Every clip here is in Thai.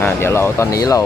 อ่าเดี๋ยวเราตอนนี้เรา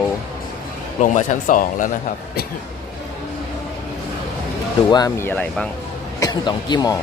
ลงมาชั้นสองแล้วนะครับ ดูว่ามีอะไรบ้างดองกี้มอล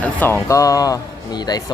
ชั้นสองก็มีไดโซ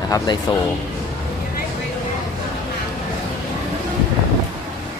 นะครับไดโซ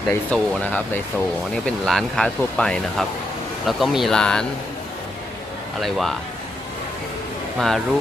ไดโซนะครับไดโซนี่เป็นร้านค้าทั่วไปนะครับ แล้วก็มีร้านอะไรวะมารุ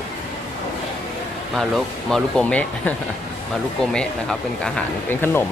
มารุมารุโกเมะมารุโกเมะนะครับ เป็นอาหารเป็นขนม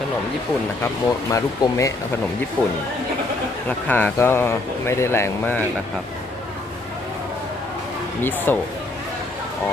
ขนมญี่ปุ่นนะครับโมมารุโกเมะขนมญี่ปุ่น ราคาก็ไม่ได้แรงมากนะครับมิโซะอ๋อ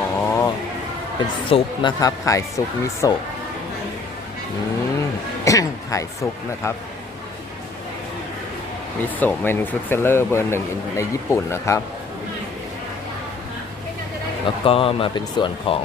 เป็นซุปนะครับ ขายซุปมิโซะอืม ขายซุปนะครับ มิโซะเมนูฟิกเซเลอร์เบอร์หนึ่งในญี่ปุ่นนะครับ แล้วก็มาเป็นส่วนของ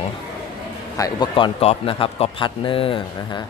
ขายอุปกรณ์กอล์ฟนะครับกอล์ฟพาร์ทเนอร์นะฮะ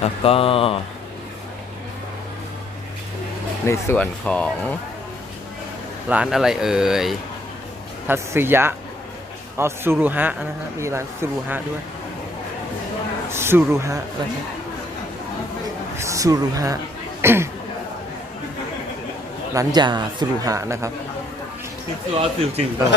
แล้วก็ ในส่วนของร้านอะไรเอ่ย ทัศยะออซูรุฮะนะฮะ มีร้านซูรุฮะด้วย ซูรุฮะนะครับซูรุฮะร้านยาซูรุฮะนะครับตัวสิวจริงเออ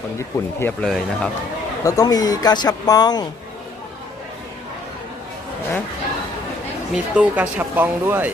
คนญี่ปุ่นเพียบเลยนะครับ แล้วก็มีกาชาปองนะมีตู้กาชาปองด้วย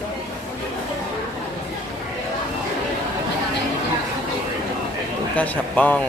ตู้กาชาปอง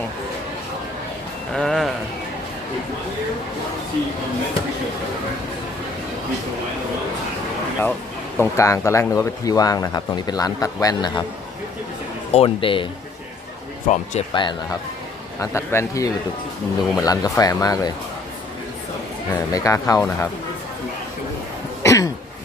อ่า แล้วตรงกลางตอนแรกนึกว่าเป็นที่ว่างนะครับ ตรงนี้เป็นร้านตัดแว่นนะครับ on day from Japan นะครับ ร้านตัดแว่นที่ดูเหมือนร้านกาแฟมากเลยเไม่กล้าเข้านะครับ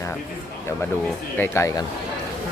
นะครับ เดี๋ยวมาดูใกล้ๆกัน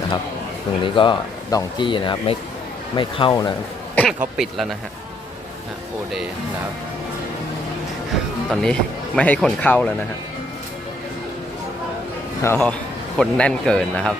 นะครับ ตรงนี้ก็ดองกี้นะครับ ไม่ไม่เข้านะเขาปิดแล้วนะฮะโอเดนะครับ ตอนนี้ไม่ให้คนเข้าแล้วนะฮะคนแน่นเกินนะครับ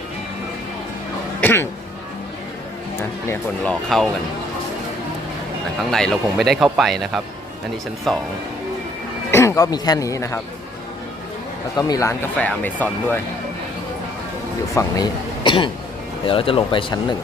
นะเนี่ยคนรอเข้ากันนะข้างในเราคงไม่ได้เข้าไปนะครับ อันนี้ชั้นสอง ก็มีแค่นี้นะครับ แล้วก็มีร้านกาแฟอเมซอนด้วย อยู่ฝั่งนี้ เดี๋ยวเราจะลงไปชั้นหนึ่ง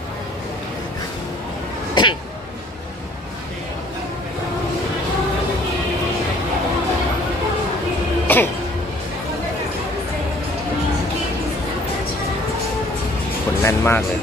คนแน่นมากเลย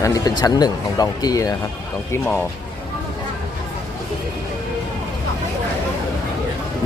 อันนี้เป็นชั้นหนึ่งของดองกี้นะครับ ดองกี้มอล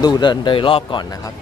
ดูเดินโดยรอบก่อนนะครับ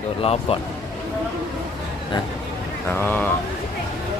เดินรอบก่อนนะอ๋อ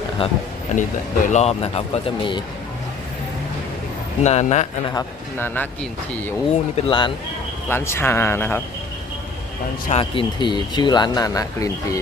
นะครับ อันนี้โดยรอบนะครับก็จะมีนานะนะครับ นานะกินทีโอ้นี่เป็นร้านร้านชานะครับ ร้านชากินทีชื่อร้านนานะกรีนที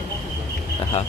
นะครับ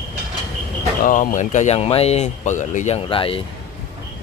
ก็เหมือนกับยังไม่เปิดหรืออย่างไร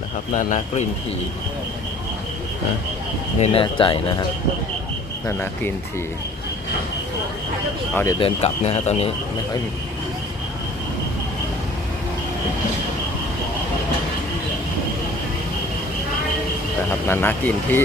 นะครับ นานะกรีนทีนะไม่แน่ใจนะฮะนานะกรีนทีเอาเดี๋ยวเดินกลับนะฮะตอนนี้ไม่ค่อย นะครับนานะกรีนที่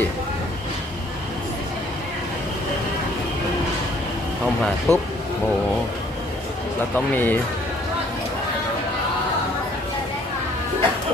เข้ามาปุ๊บโหแล้วก็มี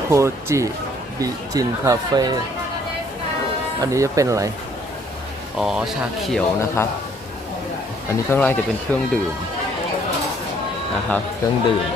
โคจิบิจินคาเฟ่อันนี้จะเป็นอะไร อ๋อ ชาเขียวนะครับ อันนี้ข้างล่างจะเป็นเครื่องดื่มนะครับ เครื่องดื่ม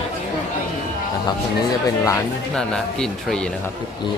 นะครับ อันนี้จะเป็นร้านนานะกินทรีนะครับที่ที่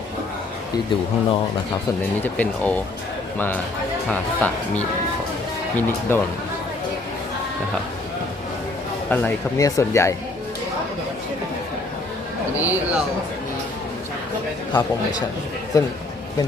ดูข้างนอกนะครับ ส่วนในนี้จะเป็นโอมาพาสะมิมินิดอนนะครับ อะไรครับเนี่ยส่วนใหญ่อันนี้เรามีค่าโปรโมชั่นซึ่งเป็น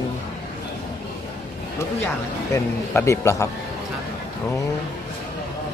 รถทุกอย่างเลยเป็นปลาดิบเหรอครับครับอ๋อ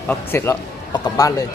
เอาเสร็จแล้วเอากลับบ้านเลย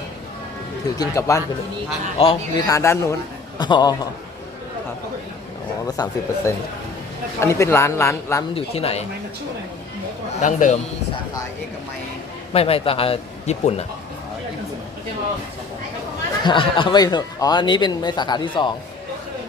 ถือกินกลับบ้านไปเลยทานอ๋อ มีทานด้านนู้น อ๋อนะครับ อ๋อลดสามสิบเปอร์เซ็นต์อันนี้เป็นร้านร้านร้านมันอยู่ที่ไหน ดั้งเดิมมีสาขาเอกมัยไม่ไม่ตาญี่ปุ่นอะ ญี่ปุ่นไม่ถูกอ๋อ อันนี้เป็นในสาขาที่สอง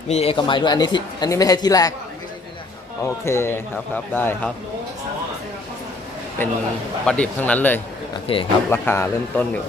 มีเอกมัยด้วย อันนี้ที่ อันนี้ไม่ใช่ที่แรกไม่ใช่ที่แรกครับโอเคครับครับได้ครับ เป็นปลาดิบทั้งนั้นเลย โอเคครับ ราคาเริ่มต้นอยู่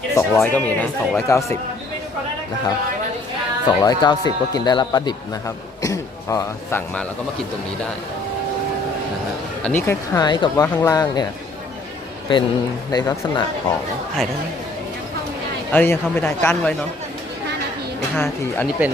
200 ก็มีนะ 290 นะครับ 290 ก็กินได้รับปลาดิบนะครับ พอสั่งมาแล้วก็มากินตรงนี้ได้นะฮะอันนี้คล้ายๆกับว่าข้างล่างเนี่ย เป็นในลักษณะของถ่ายได้ไหมยังเข้าไม่ได้เอ้ยยังเข้าไม่ได้กั้นไว้เนาะห้านาทีอีกห้าที อันนี้เป็น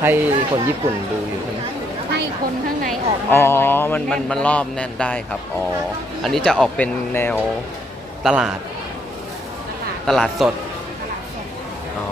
ให้คนญี่ปุ่นดูอยู่ใช่ไหมให้คนข้างในออกมาอ๋อหยมันมันมันรอบแน่นได้ครับ อ๋อ อันนี้จะออกเป็นแนวตลาด ตลาดสด อ๋อ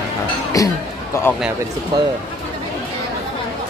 นะครับ ก็ออกแนวเป็นซูเปอร์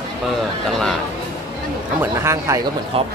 ซูเปอร์ตลาด ก็เหมือนห้างไทยก็เหมือนท็อป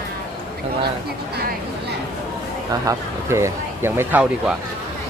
ข้างล่างนะครับ โอเค ยังไม่เข้าดีกว่า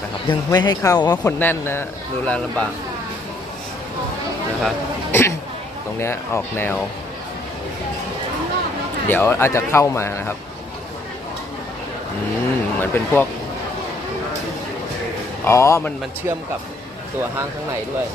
นะครับ ยังไม่ให้เข้าเพราะคนแน่นนะ ดูแลลำบากนะครับ ตรงนี้ออกแนว เดี๋ยวอาจจะเข้ามานะครับ อืม เหมือนเป็นพวก อ๋อ มันมันเชื่อมกับ ตัวห้างข้างในด้วย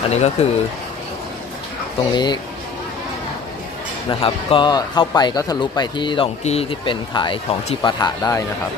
อันนี้ก็คือตรงนี้นะครับ ก็เข้าไปก็ทะลุไปที่ดองกี้ที่เป็นขายของจิปาถะได้นะครับ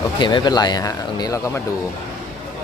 โอเคไม่เป็นไรฮะตรงนี้เราก็มาดู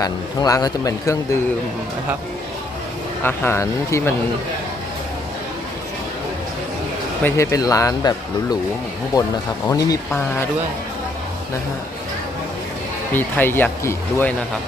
กันข้างล่างก็จะเป็นเครื่องดื่มนะครับ อาหารที่มัน ไม่ใช่เป็นร้านแบบหรูๆเหมือนข้างบนนะครับอ๋อนี่มีปลาด้วยนะฮะ มีไทยากิด้วยนะครับ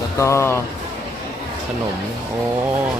แล้วก็ขนม โอ้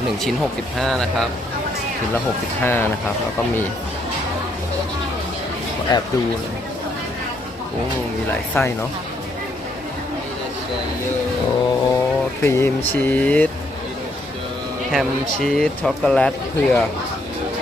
หนึ่งชิ้น 65 นะครับ ชิ้นละ 65 นะครับ แล้วก็มีแอบดูเลยโอ้ มีหลายไส้เนาะ โอ้ ครีมชีส แฮมชีส ช็อกโกแลตเผือก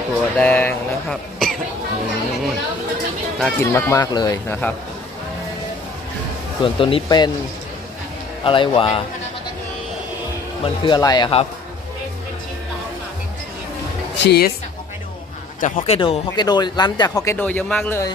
ถั่วแดงนะครับ น่ากินมาก ๆ เลยนะครับ ส่วนตัวนี้เป็นอะไรวะ มันคืออะไรอะครับ ชีส จากฮอกไกโด ฮอกไกโดร้านจากฮอกไกโดเยอะมากเลย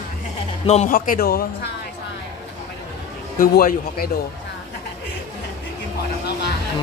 นมฮอกไกโดป่ะใช่ใช่คือวัวอยู่ฮอกไกโดอื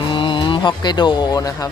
มฮอกไกโดนะครับ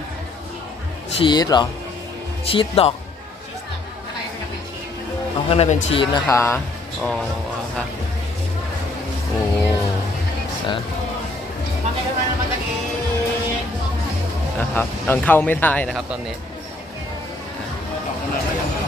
ชีสเหรอ ชีสดอกเอาข้างในเป็นชีสนะคะ อ๋อครับโอ้ นะนะครับตอนเข้าไม่ได้นะครับตอนนี้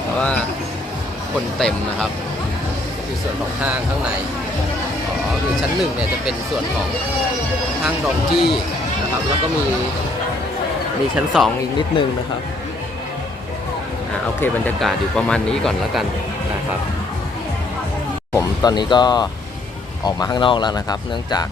เพราะว่าคนเต็มนะครับ คือส่วนของห้างข้างในอ๋อคือชั้นหนึ่งเนี่ยจะเป็นส่วนของห้างดองกี้นะครับ แล้วก็มีมีชั้นสองอีกนิดนึงนะครับอ่าโอเคบรรยากาศอยู่ประมาณนี้ก่อนแล้วกันนะครับ ผมตอนนี้ก็ออกมาข้างนอกแล้วนะครับ เนื่องจาก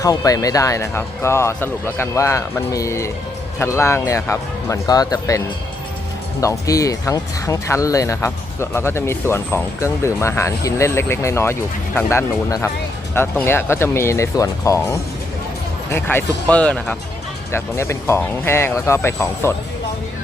เข้าไปไม่ได้นะครับ ก็สรุปแล้วกันว่ามันมีชั้นล่างเนี่ยครับ มันก็จะเป็นดองกี้ทั้งทั้งชั้นเลยนะครับแล้วก็จะมีส่วนของเครื่องดื่มอาหารกินเล่นเล็ก ๆ น้อยๆอยู่ทางด้านนู้นนะครับ แล้วตรงนี้ก็จะมีในส่วนของคล้ายๆซูเปอร์นะครับ จากตรงนี้เป็นของแห้งแล้วก็ไปของสด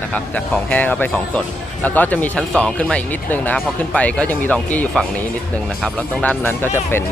นะครับ จากของแห้งเอาไปของสด แล้วก็จะมีชั้น 2 ขึ้นมาอีกนิดนึงนะครับพอขึ้นไปก็ยังมีดองกี้อยู่ฝั่งนี้นิดนึงนะครับ แล้วตรงด้านนั้นก็จะเป็น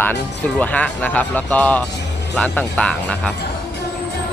ร้านซุรุฮะนะครับ แล้วก็ร้านต่างๆนะครับ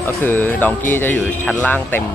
ก็คือดองกี้จะอยู่ชั้นล่างเต็ม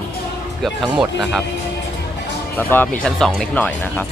เกือบทั้งหมดนะครับ แล้วก็มีชั้น 2 เล็กหน่อยนะครับ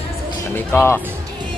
อันนี้ก็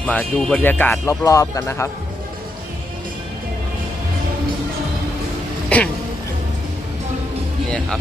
มาดูบรรยากาศรอบๆกันนะครับนี่ครับ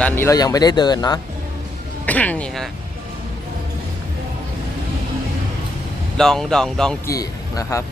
ด้านนี้เรายังไม่ได้เดินเนาะนี่ฮะดองดองดองกีนะครับ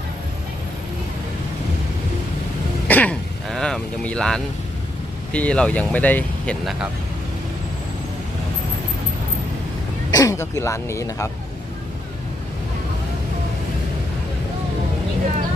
อ่ามันยังมีร้านที่เรายังไม่ได้เห็นนะครับ ก็คือร้านนี้นะครับ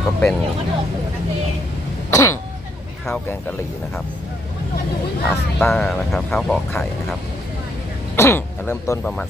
ก็เป็นข้าวแกงกะหรี่นะครับพาสต้านะครับข้าวห่อไข่นะครับ เริ่มต้นประมาณ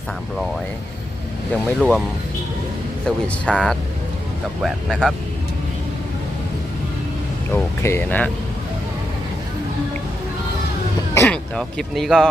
300 ยังไม่รวมเซอร์วิสชาร์จกับแวดนะครับ โอเคนะฮะแล้วคลิปนี้ก็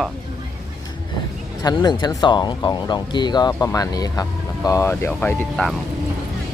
ชั้นหนึ่งชั้นสองของดองกี้ก็ประมาณนี้ครับ แล้วก็เดี๋ยวค่อยติดตาม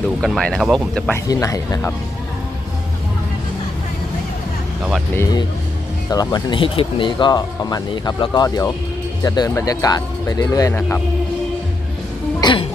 ดูกันใหม่นะครับ ว่าผมจะไปที่ไหนนะครับสวัสดีสำหรับวันนี้คลิปนี้ก็ประมาณนี้ครับ แล้วก็เดี๋ยวจะเดินบรรยากาศไปเรื่อย ๆ นะครับ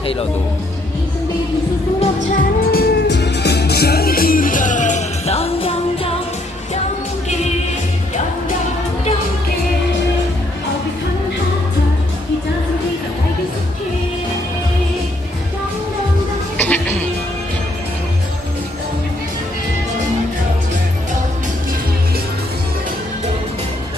ให้เราดู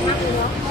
많아요.